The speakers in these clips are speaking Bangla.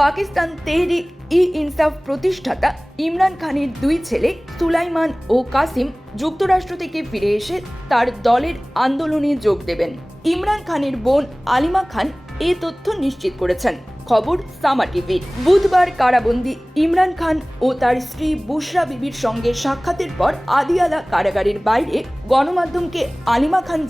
পাকিস্তান তেহরিক ই ইনসাফ প্রতিষ্ঠাতা ইমরান খানের দুই ছেলে সুলাইমান ও কাসিম যুক্তরাষ্ট্র থেকে ফিরে এসে তার দলের আন্দোলনে যোগ দেবেন। ইমরান খানের বোন আলিমা খান এ তথ্য নিশ্চিত করেছেন। খবর সামা টিভির বুধবার কারাবন্দি ইমরান খান ও তার স্ত্রী বুশরা বিবির সঙ্গে সাক্ষাতের পর আদিয়ালা কারাগারের বাইরে গণমাধ্যমকে আলিমা খান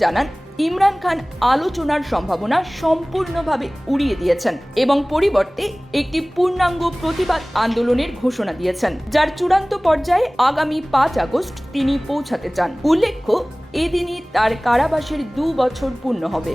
জানান ইমরান খান আলোচনার সম্ভাবনা সম্পূর্ণভাবে উড়িয়ে দিয়েছেন এবং পরিবর্তে একটি পূর্ণাঙ্গ প্রতিবাদ আন্দোলনের ঘোষণা দিয়েছেন, যার চূড়ান্ত পর্যায়ে আগামী পাঁচ আগস্ট তিনি পৌঁছাতে চান। উল্লেখ্য, এদিনই তার কারাবাসের দু বছর পূর্ণ হবে।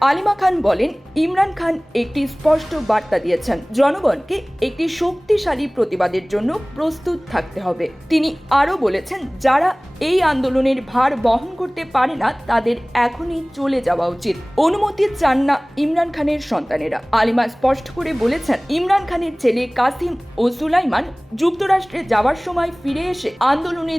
আলিমা খান বলেন, ইমরান খান একটি স্পষ্ট বার্তা দিয়েছেন, জনগণকে একটি শক্তিশালী প্রতিবাদের জন্য প্রস্তুত থাকতে হবে। তিনি আরও বলেছেন, যারা এই আন্দোলনের ভার বহন করতে পারে না, তাদের এখনই চলে যাওয়া উচিত। অনুমতি চান না ইমরান খানের সন্তানেরা। আলিমা স্পষ্ট করে বলেছেন, ইমরান খানের ছেলে কাসিম ও সুলাইমান যুক্তরাষ্ট্রে যাওয়ার সময় ফিরে এসে আন্দোলনে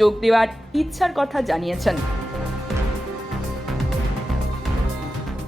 যোগ দেওয়ার ইচ্ছার কথা জানিয়েছেন।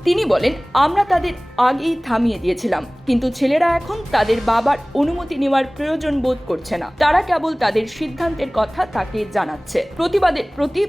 তিনি বলেন, আমরা তাদের আগেই থামিয়ে দিয়েছিলাম, কিন্তু ছেলেরা এখন তাদের বাবার অনুমতি নেওয়ার প্রয়োজন বোধ করছে না। তারা কেবল তাদের সিদ্ধান্তের কথা তাকে জানাচ্ছে। প্রতিবাদের প্রতি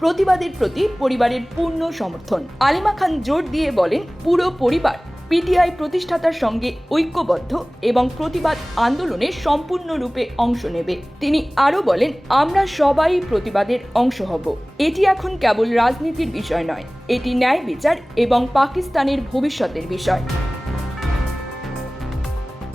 প্রতিবাদের প্রতি পরিবারের পূর্ণ সমর্থন। আলিমা খান জোর দিয়ে বলেন, পুরো পরিবার পিটিআই প্রতিষ্ঠাতার সঙ্গে ঐক্যবদ্ধ এবং প্রতিবাদ আন্দোলনে সম্পূর্ণরূপে অংশ নেবে। তিনি আরও বলেন, আমরা সবাই প্রতিবাদের অংশ হব। এটি এখন কেবল রাজনীতির বিষয় নয়। এটি ন্যায় বিচার এবং পাকিস্তানের ভবিষ্যতের বিষয়।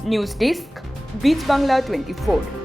নিউজ ডেস্ক বিচ বাংলা টোয়েন্টি ফোর।